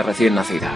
recién nacida.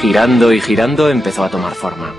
Girando y girando empezó a tomar forma.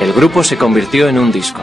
El grupo se convirtió en un disco.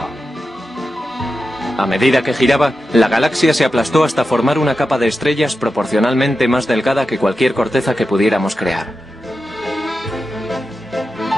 A medida que giraba, la galaxia se aplastó hasta formar una capa de estrellas proporcionalmente más delgada que cualquier corteza que pudiéramos crear.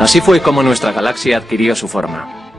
Así fue como nuestra galaxia adquirió su forma.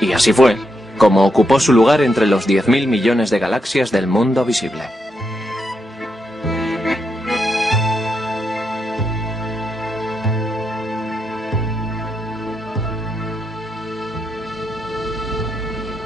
Y así fue como ocupó su lugar entre los 10.000 millones de galaxias del mundo visible.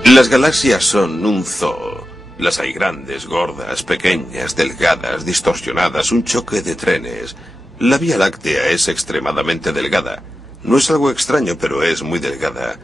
Las galaxias son un zoo. Las hay grandes, gordas, pequeñas, delgadas, distorsionadas, un choque de trenes. La Vía Láctea es extremadamente delgada. No es algo extraño, pero es muy delgada.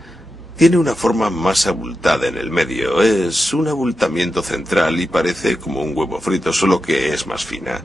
Tiene una forma más abultada en el medio. Es un abultamiento central y parece como un huevo frito, solo que es más fina.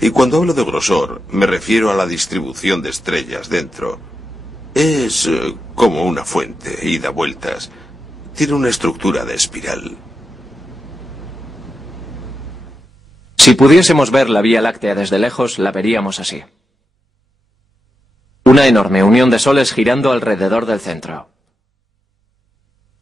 Y cuando hablo de grosor, me refiero a la distribución de estrellas dentro. Es eh, como una fuente y da vueltas. Tiene una estructura de espiral. Si pudiésemos ver la Vía Láctea desde lejos, la veríamos así. Una enorme unión de soles girando alrededor del centro.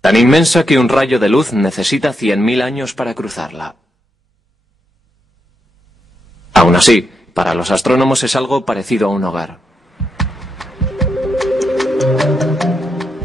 Tan inmensa que un rayo de luz necesita 100.000 años para cruzarla. Aún así, para los astrónomos es algo parecido a un hogar.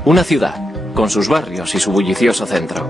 Una ciudad, con sus barrios y su bullicioso centro.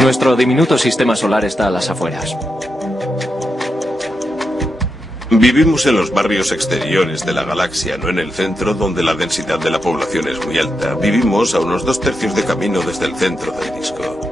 Nuestro diminuto sistema solar está a las afueras. Vivimos en los barrios exteriores de la galaxia, no en el centro donde la densidad de la población es muy alta. Vivimos a unos dos tercios de camino desde el centro del disco.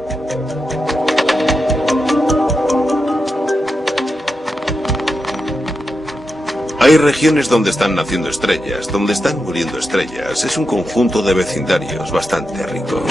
Hay regiones donde están naciendo estrellas, donde están muriendo estrellas. Es un conjunto de vecindarios bastante rico.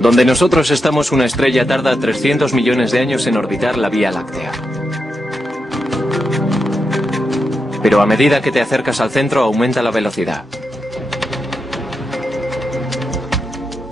Donde nosotros estamos, una estrella tarda 300 millones de años en orbitar la Vía Láctea. Pero a medida que te acercas al centro aumenta la velocidad.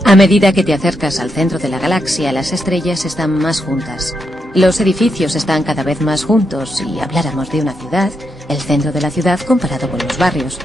A medida que te acercas al centro de la galaxia, las estrellas están más juntas. Los edificios están cada vez más juntos. Si habláramos de una ciudad, el centro de la ciudad comparado con los barrios.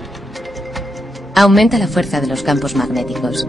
Aumenta la fuerza de los campos magnéticos.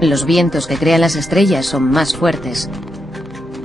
Los vientos que crean las estrellas son más fuertes.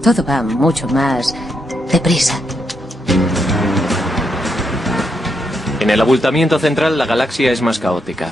Todo va mucho más deprisa. En el abultamiento central la galaxia es más caótica.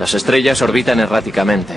Las estrellas orbitan erráticamente,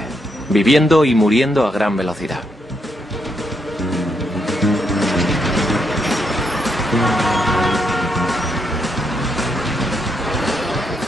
viviendo y muriendo a gran velocidad.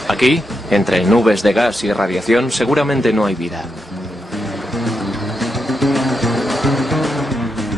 Aquí, entre nubes de gas y radiación, seguramente no hay vida.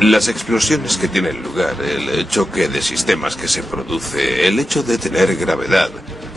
Las explosiones que tienen lugar, el choque de sistemas que se produce, el hecho de tener gravedad,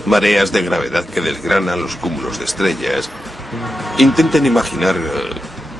mareas de gravedad que desgranan los cúmulos de estrellas. Intenten imaginar eh,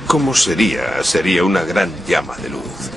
cómo sería, sería una gran llama de luz.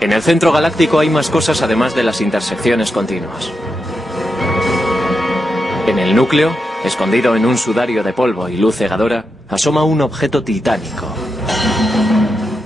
En el centro galáctico hay más cosas además de las intersecciones continuas. En el núcleo, escondido en un sudario de polvo y luz cegadora, asoma un objeto titánico.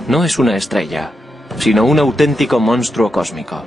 No es una estrella, sino un auténtico monstruo cósmico.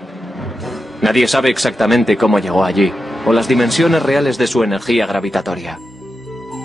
Nadie sabe exactamente cómo llegó allí, o las dimensiones reales de su energía gravitatoria.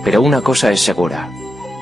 Pero una cosa es segura.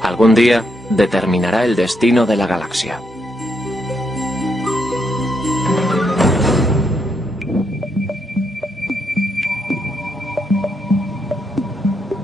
Algún día determinará el destino de la galaxia.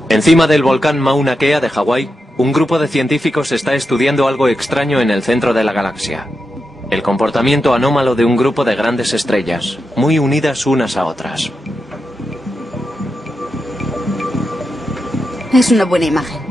Encima del volcán Mauna Kea de Hawái, un grupo de científicos está estudiando algo extraño en el centro de la galaxia. El comportamiento anómalo de un grupo de grandes estrellas, muy unidas unas a otras. Es una buena imagen.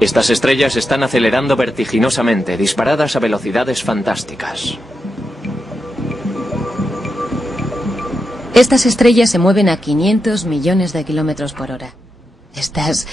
Estas estrellas están acelerando vertiginosamente, disparadas a velocidades fantásticas. Estas estrellas se mueven a 500 millones de kilómetros por hora. Estas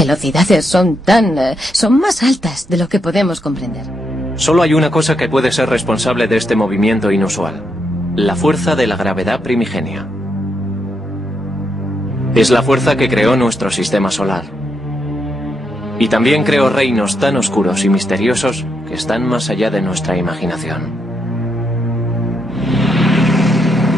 velocidades son tan... eh, son más altas de lo que podemos comprender. Solo hay una cosa que puede ser responsable de este movimiento inusual. La fuerza de la gravedad primigenia. Es la fuerza que creó nuestro sistema solar. Y también creó reinos tan oscuros y misteriosos que están más allá de nuestra imaginación.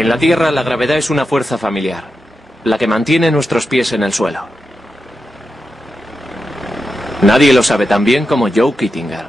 En la Tierra la gravedad es una fuerza familiar, la que mantiene nuestros pies en el suelo. Nadie lo sabe tan bien como Joe Kittinger.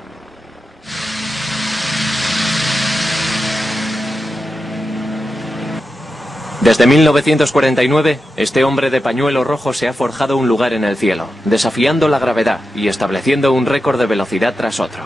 Desde 1949, este hombre de pañuelo rojo se ha forjado un lugar en el cielo, desafiando la gravedad y estableciendo un récord de velocidad tras otro.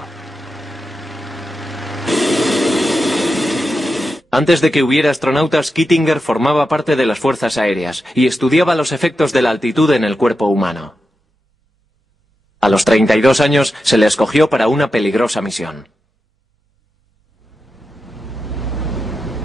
Antes de que hubiera astronautas, Kittinger formaba parte de las fuerzas aéreas y estudiaba los efectos de la altitud en el cuerpo humano. A los 32 años se le escogió para una peligrosa misión.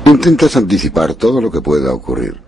Intentas anticipar todo lo que pueda ocurrir.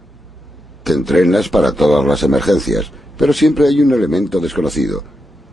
Te entrenas para todas las emergencias, pero siempre hay un elemento desconocido.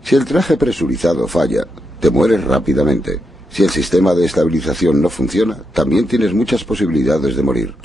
Si el traje presurizado falla, te mueres rápidamente. Si el sistema de estabilización no funciona, también tienes muchas posibilidades de morir.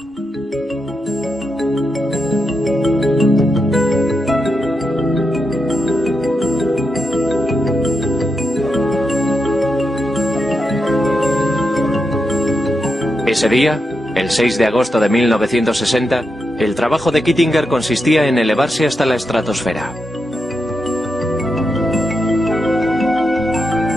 Ese día, el 6 de agosto de 1960, el trabajo de Kittinger consistía en elevarse hasta la estratosfera.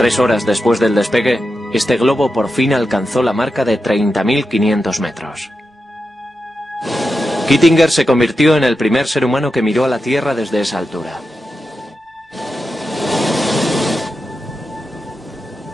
Tres horas después del despegue, este globo por fin alcanzó la marca de 30.500 metros. Kittinger se convirtió en el primer ser humano que miró a la Tierra desde esa altura.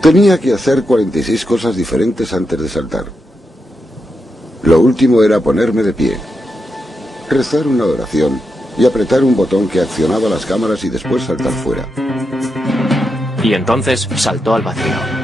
Tenía que hacer 46 cosas diferentes antes de saltar. Lo último era ponerme de pie, rezar una oración y apretar un botón que accionaba las cámaras y después saltar fuera y entonces saltó al vacío.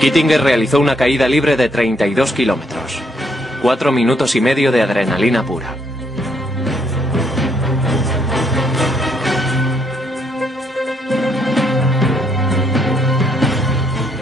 Kittinger realizó una caída libre de 32 kilómetros. Cuatro minutos y medio de adrenalina pura.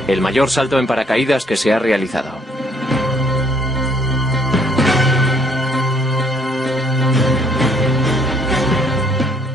El mayor salto en paracaídas que se ha realizado.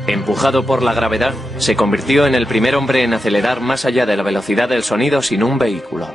Empujado por la gravedad, se convirtió en el primer hombre en acelerar más allá de la velocidad del sonido sin un vehículo.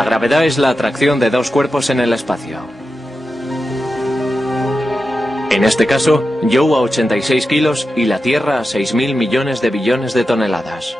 La gravedad es la atracción de dos cuerpos en el espacio. En este caso, Joe a 86 kilos y la Tierra a 6.000 millones de billones de toneladas.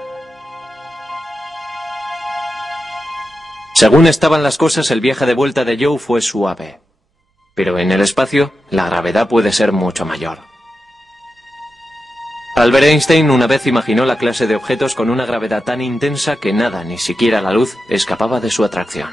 Según estaban las cosas, el viaje de vuelta de Joe fue suave. Pero en el espacio, la gravedad puede ser mucho mayor. Albert Einstein una vez imaginó la clase de objetos con una gravedad tan intensa que nada, ni siquiera la luz, escapaba de su atracción.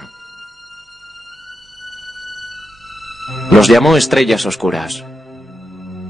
Los llamó estrellas oscuras,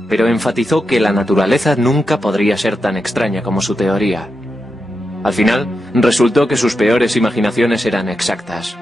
pero enfatizó que la naturaleza nunca podría ser tan extraña como su teoría. Al final, resultó que sus peores imaginaciones eran exactas.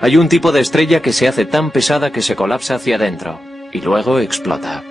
Hay un tipo de estrella que se hace tan pesada que se colapsa hacia adentro y luego explota.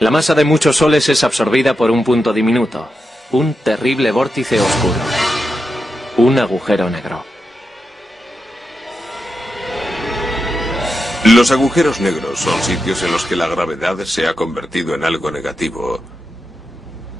La masa de muchos soles es absorbida por un punto diminuto, un terrible vórtice oscuro, un agujero negro. Los agujeros negros son sitios en los que la gravedad se ha convertido en algo negativo.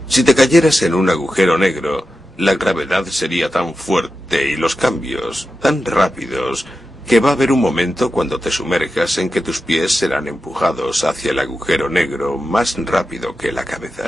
Si te cayeras en un agujero negro, la gravedad sería tan fuerte y los cambios tan rápidos que va a haber un momento cuando te sumerjas en que tus pies serán empujados hacia el agujero negro más rápido que la cabeza.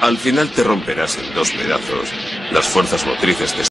Al final te romperás en dos pedazos. Las fuerzas motrices te